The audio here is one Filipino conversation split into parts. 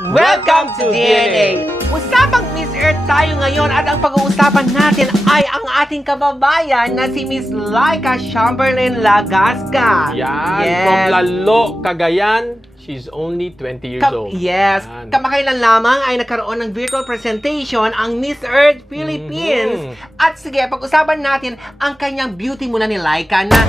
Welcome to DNA! Usapang Miss Earth tayo ngayon at ang pag-uusapan natin ay ang ating kababayan na si Miss Laika Chamberlain Lagasca. Yan, Yes. from Lalo, Cagayan. She's only 20 years Ka- old. yes. Yan. Kamakailan lamang ay nagkaroon ng virtual presentation ang Miss Earth Philippines. Mhm. At sige, pag-usapan natin ang kanyang beauty muna ni Laika na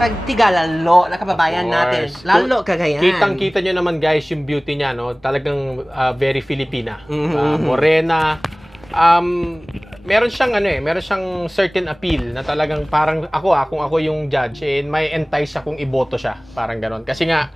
tagtiga lalo na kababayan Of natin. course. Lalo Cagayan. Kitang-kita nyo naman guys yung beauty niya, no? Talagang ah, very Filipina. Mhm. Ah, morena. Um, meron siyang ano eh, meron siyang certain appeal na talagang parang ako ah, kung ako yung judge, eh, may entice akong iboto siya. Parang ganon. Kasi nga,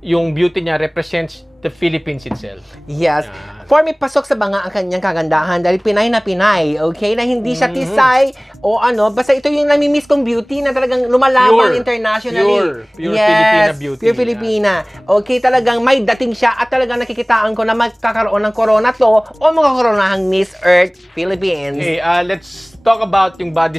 yung beauty niya represents the Philippines itself. Yes. Yan. For me, pasok sa banga ang kanyang kagandahan dahil Pinay na Pinay, okay? Na hindi siya Mhm. tisay o ano. Basta ito yung namimiss kong beauty na talagang lumalaban Pure. internationally. Pure. Pure Filipina beauty. Pure Filipina. Okay, talagang may dating siya at talagang nakikitaan ko na magkakaroon ng corona to o magkakaroonahang Miss Earth Philippines. Okay, uh, let's talk about yung body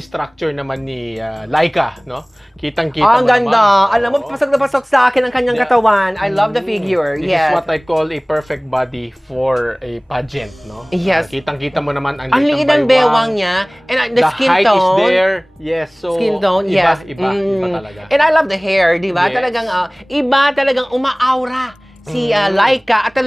structure naman ni uh, Laika, no? Kitang-kita Ah, ang ganda. naman. Alam mo, pasok na pasok sa akin ang kanyang Yeah. katawan. I love the Mm. figure. This yes. is what I call a perfect body for a pageant, no? Yes. Uh, kitang-kita mo naman ang ang liit liit ng bewang niya. And uh, the, The, skin height tone. Is there. Yes, so skin tone, iba, yes. iba, iba Mm. talaga. And I love the hair, di ba? Yes. Talagang, ah, iba talagang umaaura si Mm. Laika at ang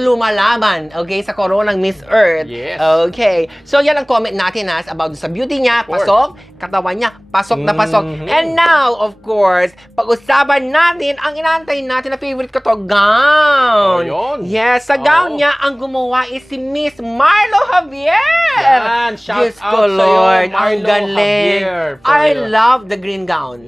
lumalaban, okay, sa corona ng Miss Earth. Yes. Okay. So, yan ang comment natin has about sa beauty niya, pasok, katawan niya, pasok na pasok. Mhm. And now, of course, pag-usapan natin, ang inaantay natin na favorite ko to, gown. Oh, yun. Yes, sa gown Oo. niya, ang gumawa is si Miss Marlo Javier. Yan, shout Diyos out ko, Lord. ang Marlo galing. Javier, I love the green gown.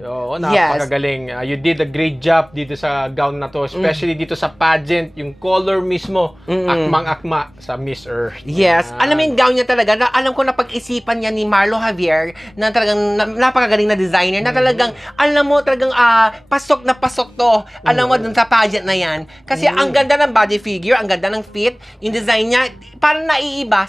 Oo, Yes. napakagaling. Uh, you did a great job dito sa gown na to, especially dito sa pageant, yung color mismo, Mm. akmang-akma sa Miss Earth. Yes. Alam mo yung gown niya talaga, na alam ko na pag-isipan niya ni Marlo Javier, na talagang na, napakagaling na designer, na talagang, alam mo, talagang ah, pasok na pasok to. Alam mo, dun sa pageant na yan. Kasi ang ganda ng body figure, ang ganda ng fit, yung design niya, parang naiiba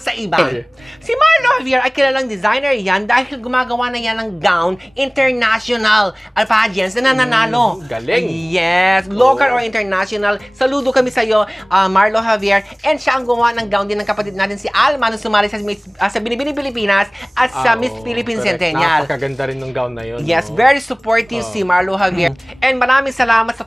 sa iba. Okay. Si Marlo Javier ay kilalang designer yan dahil gumagawa na yan ng gown international ah, pageants na nananalo. Mm, galing. Yes, local Oo. or international. Saludo kami sa iyo, ah, Marlo Javier. And siya ang gumawa ng gown din ng kapatid natin si Alma nung sumali sa Miss ah, sa Binibini Pilipinas at sa Ah, Miss Philippines correct. Centennial. Napakaganda rin ng gown na yun. Yes, no? very supportive Oh. si Marlo Javier. And maraming salamat sa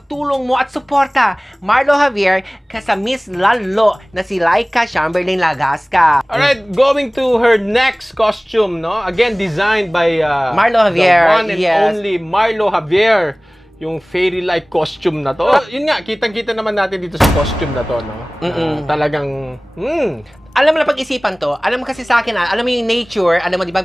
tulong mo at suporta, Marlo Javier, sa Miss Lalo na si Laika Chamberlain Lagasca. Alright, going to her next costume, no? Again, designed by uh, Marlo Javier, the one and yes. only Marlo Javier. Yung fairy-like costume na to. yun nga, kitang-kita naman natin dito sa costume na to, no? Mm-mm. Na talagang, hmm, alam mo na pag-isipan to, alam mo kasi sa akin, ah, alam mo yung nature, alam mo, di ba,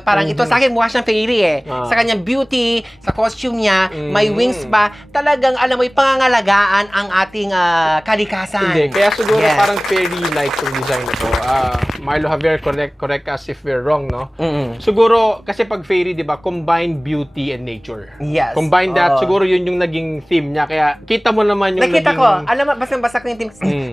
parang ito sa akin mukha siyang fairy eh. Ah. Sa kanyang beauty, sa costume niya, may Mhm. wings pa, talagang, alam mo, yung pangangalagaan ang ating ah, kalikasan. hindi. Kaya siguro Yes. parang fairy-like yung design na to. Ah, Marlo Javier, correct, correct us if we're wrong, no? Mm-mm. Siguro, kasi pag fairy, di ba, combine beauty and nature. Yes. Combine that, Oo. siguro yun yung naging theme niya. Kaya kita mo naman yung Nakita naging... ko, alam mo, basta-basta ko yung team. Mm.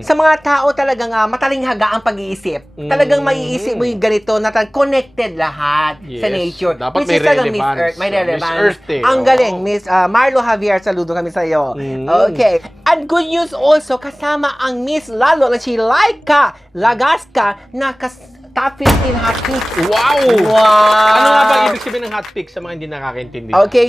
Sa mga tao talagang uh, matalinghaga ang pag-iisip. Mm. Talagang maiisip mo yung ganito na connected lahat sa Yes. nature. Dapat Which may is talagang Miss relevance. Earth. May So, Miss relevance. Earth eh, Ang oo. galing, Miss uh, Marlo Javier, saludo kami sa iyo. Mm. Okay. And good news also, kasama ang Miss Lalo na si Laika Lagasca na kas- top 15 hot picks. Wow! Wow! Ano nga ba ibig sabihin ng hot pick sa mga hindi nakakaintindi? Okay,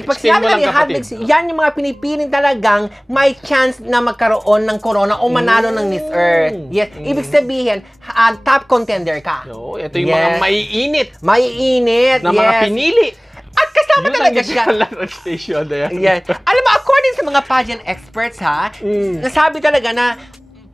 pag sinabi lang, natin hot mix, yan yung mga pinipiling talagang may chance na magkaroon ng corona o manalo ng Miss Earth. Yes, Mm. ibig sabihin, ah, top contender ka. No, ito yung mga Yes. maiinit Maiinit, na yes. mga pinili. At kasama Yun talaga siya. ng station na yan. Yes. Alam mo, according sa mga pageant experts ha, Mm. nasabi talaga na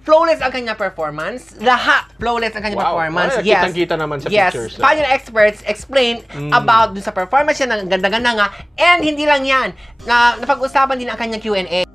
flawless ang kanya performance. Lahat flawless ang kanya Wow. performance. Ay, yes. kitang-kita naman sa yes. pictures, ah. Pageant experts explain Mm. about dun sa performance niya ng ganda-ganda nga. And hindi lang yan. Na, napag-usapan din ang kanyang Q&A.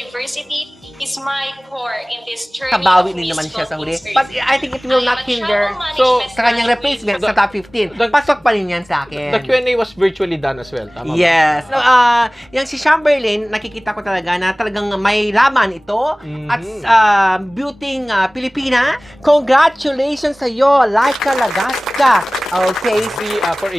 Diversity is my core in this journey Kabawi din naman siya sa huli. But I think it will not hinder So, sa kanyang replacement sa top 15. The- Pasok pa rin yan sa akin. The Q&A was virtually done as well, tama ba? Yes. So, ah, yung si Chamberlain, nakikita ko talaga na talagang may laman ito. Mhm. At uh, beauty ah, Pilipina. Congratulations sa iyo, Laika Lagasca. Okay. Free, uh, for a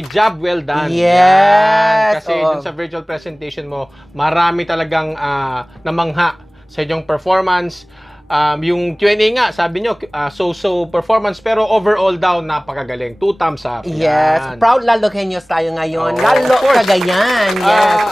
job well done. Yes, Yan. Kasi oo. dun sa virtual presentation mo, marami talagang ah, namangha sa inyong performance. Um, yung Q&A nga, sabi nyo, uh, so-so performance, pero overall daw, napakagaling. Two thumbs up. Yes, Yan. proud Lalo Kenyos tayo ngayon. Oo, Lalo. Cagayan. Yes. Ah,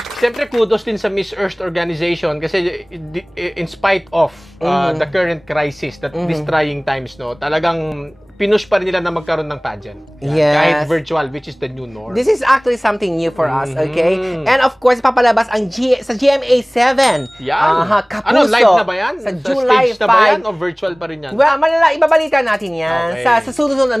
Siyempre, kudos din sa Miss Earth organization kasi in spite of uh, Mhm. the current crisis, that these trying times, no, talagang pinush pa rin nila na magkaroon ng pageant. Yan. Yes. Kahit virtual, which is the new norm. This is actually something new for us, okay? And of course, papalabas ang G sa GMA 7. yan. Aha, Kapuso. ano, live na ba yan? Sa July stage na ba 5. yan o virtual pa rin yan? Well, malala, ibabalita natin yan Okay. sa, sa susunod na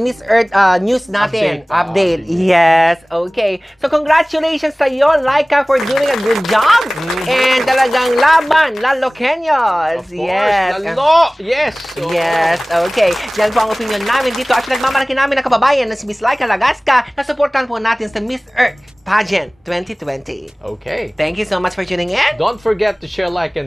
Miss Earth uh, news natin. Update. Ah, Update. sige. Yes. Okay. So, congratulations sa iyo, Laika, for doing a good job. And talagang laban, Lalo Kenyos. Mm-hmm. Of course, yes. lalo! Yes! So, Yes, okay. Yan po ang opinion namin dito at pinagmamalaki namin na kababayan na si Miss Laika Lagasca na supportan po natin sa Miss Earth Pageant 2020. Okay. Thank you so much for tuning in. Don't forget to share, like, and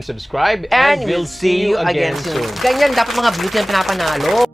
subscribe. And we'll see you again soon. Ganyan, dapat mga beauty ang pinapanalo.